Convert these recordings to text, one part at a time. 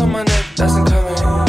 on my neck, that's incoming.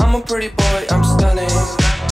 I'm a pretty boy, I'm stunning.